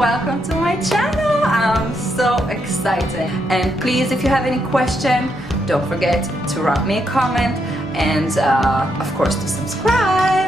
welcome to my channel. I'm so excited. And please, if you have any question, don't forget to drop me a comment and uh, of course to subscribe